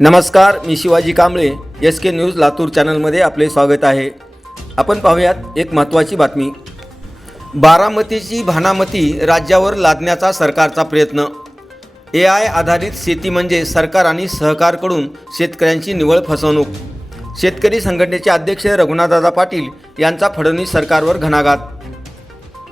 नमस्कार मी Shivaji Kamble S K news Latur चॅनलमध्ये आपले स्वागत आहे. आपण पाहूयात एक महत्त्वाची बातमी. बारामतीची भानामती राज्यावर लादण्याचा सरकारचा प्रयत्न. ए आय आधारित शेती म्हणजे सरकार आणि सहकारकडून शेतकऱ्यांची निवळ फसवणूक. शेतकरी संघटनेचे अध्यक्ष रघुनाथदादा पाटील यांचा फडणवीस सरकारवर घणाघात.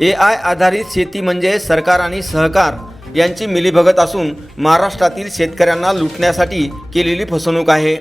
ए आय आधारित शेती म्हणजे सरकार आणि सहकार यांची मिलीभगत असून महाराष्ट्रातील शेतकऱ्यांना लुटण्यासाठी केलेली फसवणूक आहे.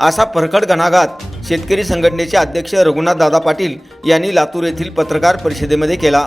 असा परखड घणाघात शेतकरी संघटनेचे अध्यक्ष रघुनाथदादा पाटील यांनी लातूर येथील पत्रकार परिषदेमध्ये केला.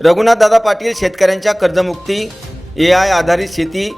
रघुनाथदादा पाटील शेतकऱ्यांच्या कर्जमुक्ती ए आय आधारित शेती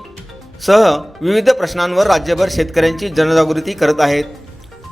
सह विविध प्रश्नांवर राज्यभर शेतकऱ्यांची जनजागृती करत आहेत.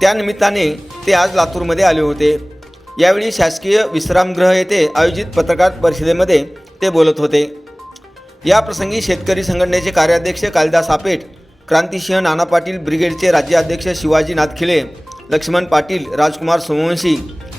त्यानिमित्ताने ते आज लातूरमध्ये आले होते. यावेळी शासकीय विश्रामगृह येथे आयोजित पत्रकार परिषदेमध्ये ते बोलत होते. याप्रसंगी शेतकरी संघटनेचे कार्याध्यक्ष कालिदास आपेट क्रांतिसिंह नाना पाटील ब्रिगेडचे राज्याध्यक्ष शिवाजी नाथखिळे लक्ष्मण पाटील राजकुमार सोमवंशी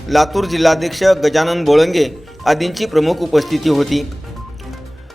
लातूर जिल्हाध्यक्ष गजानन बोळंगे आदींची प्रमुख उपस्थिती होती.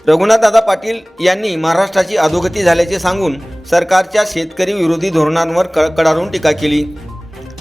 रघुनाथदादा पाटील यांनी महाराष्ट्राची अधोगती झाल्याचे सांगून सरकारच्या शेतकरी विरोधी धोरणांवर क कडाडून टीका केली.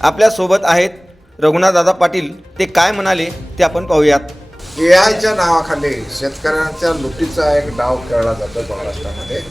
आपल्यासोबत आहेत रघुनाथदादा पाटील ते काय म्हणाले ते आपण पाहूयात. ए आयच्या नावाखाली शेतकऱ्यांच्या लुटीचा एक डाव खेळला जातो महाराष्ट्रामध्ये.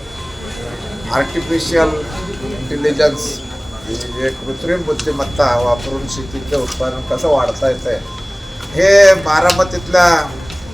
आर्टिफिशियल इंटेलिजन्स जे कृत्रिम बुद्धिमत्ता वापरून शेतीचं उत्पादन कसं वाढता येतं हे बारामतीतल्या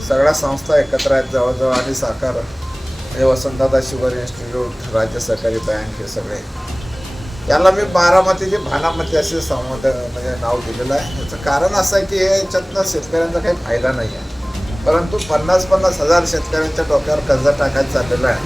सगळ्या संस्था एकत्र आहेत. जवळजवळ आणि साकार हे वसंतदादा शुगर इन्स्टिट्यूट राज्य सहकारी बँक हे सगळे. याला मी बारामतीची भानामती असे संवाद म्हणजे नाव दिलेलं आहे. याचं कारण असं आहे की याच्यातनं शेतकऱ्यांचा काही फायदा नाही आहे. परंतु पन्नास पन्नास हजार शेतकऱ्यांच्या डोक्यावर कर्ज टाकायचं चाललेलं आहे.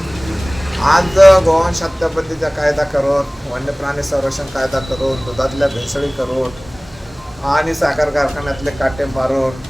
आज गोवंश हत्याबंदीचा कायदा करून वन्यप्राणी संरक्षण कायदा करून दुधातल्या भेसळी करून आणि साखर कारखान्यातले काटे मारून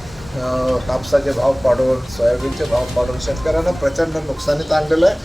कापसाचे भाव पाडून सोयाबीनचे भाव पाडून शेतकऱ्यांना प्रचंड नुकसानीत आणलेलं आहे.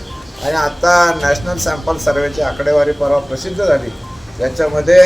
आणि आता नॅशनल सॅम्पल सर्वेची आकडेवारी परवा प्रसिद्ध झाली. याच्यामध्ये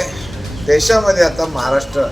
देशामध्ये आता महाराष्ट्र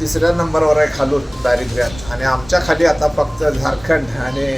तिसऱ्या नंबरवर आहे खालून दारिद्र्यात. आणि आमच्या खाली आता फक्त झारखंड आणि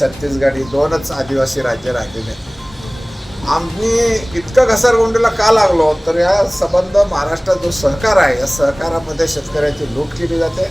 छत्तीसगड ही दोनच आदिवासी राज्य राहिलेले आहेत. आम्ही इतकं घसरगुंडीला का लागलो? तर या संबंध महाराष्ट्रात जो सहकार आहे या सहकारामध्ये शेतकऱ्याची लूट केली जाते.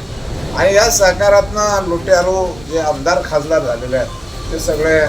आणि या सहकारातनं लुट्यारू जे आमदार खासदार झालेले आहेत ते सगळे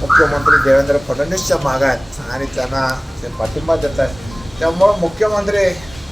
मुख्यमंत्री देवेंद्र फडणवीसच्या मागं आहेत. आणि त्यांना ते पाठिंबा देत आहेत. त्यामुळं मुख्यमंत्री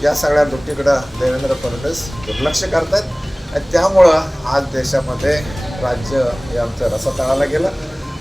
या सगळ्या गोष्टीकडं देवेंद्र फडणवीस दुर्लक्ष करत आहेत आणि त्यामुळं आज देशामध्ये राज्य हे आमचं रसातळाला गेलं.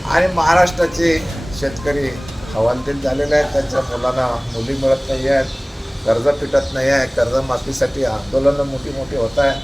आणि महाराष्ट्राचे शेतकरी हवालदिल झालेले आहेत. त्यांच्या मुलांना मुली मिळत नाही आहेत. कर्ज फिटत नाही आहे. कर्जमाफीसाठी आंदोलनं मोठी मोठी होत आहे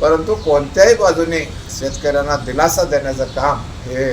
परंतु कोणत्याही बाजूने शेतकऱ्यांना दिलासा देण्याचं काम हे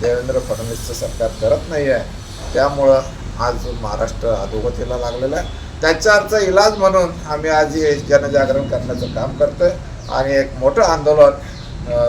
देवेंद्र फडणवीसचं सरकार करत नाही आहे त्यामुळं आज महाराष्ट्र अधोगतीला लागलेला आहे. त्याच्यावरचा इलाज म्हणून आम्ही आज हे जनजागरण करण्याचं काम करतोय आणि एक मोठं आंदोलन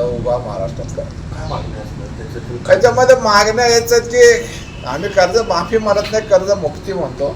उभा महाराष्ट्रात करतो त्याच्यामध्ये मागण्या याचं आहेत की आम्ही कर्ज माफी म्हणत नाही कर्ज मुक्ती म्हणतो.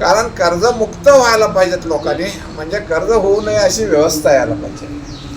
कारण कर्जमुक्त व्हायला पाहिजेत लोकांनी म्हणजे कर्ज होऊ नये अशी व्यवस्था यायला पाहिजे.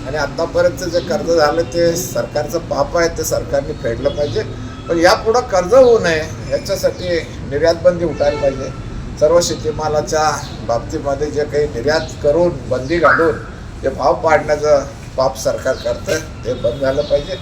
आणि आतापर्यंत जे कर्ज झालं ते सरकारचं पाप आहे ते सरकारने फेडलं पाहिजे. पण यापुढं कर्ज होऊ नये याच्यासाठी निर्यातबंदी उठायला पाहिजे. सर्व शेतीमालाच्या बाबतीमध्ये जे काही निर्यात करून बंदी घालून जे भाव पाडण्याचं पाप सरकार करतं ते बंद झालं पाहिजे.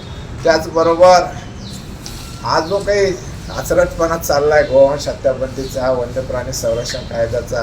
त्याचबरोबर हा जो काही आचरटपणा आहे गोवंश हत्याबंदीचा वन्यप्राणी संरक्षण कायद्याचा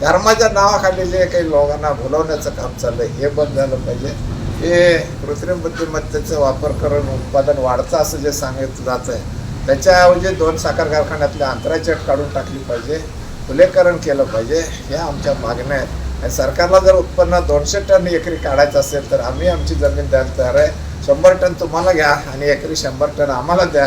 धर्माच्या नावाखाली जे काही लोकांना भुलवण्याचं काम चाललं आहे हे बंद झालं पाहिजे. हे कृत्रिम बुद्धिमत्तेचा वापर करून उत्पादन वाढतं असं जे सांगितलं जातं आहे त्याच्याऐवजी दोन साखर कारखान्यातले अंतराची काढून टाकली पाहिजे. खुलेकरण केलं पाहिजे ह्या आमच्या मागण्या आहेत. आणि सरकारला जर उत्पन्न दोनशे टन एकरी काढायचं असेल तर आम्ही आमची जमीन द्यायला तयार आहे. शंभर टन तुम्हाला घ्या आणि एकरी शंभर टन आम्हाला द्या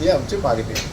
ही आमची मागणी आहे.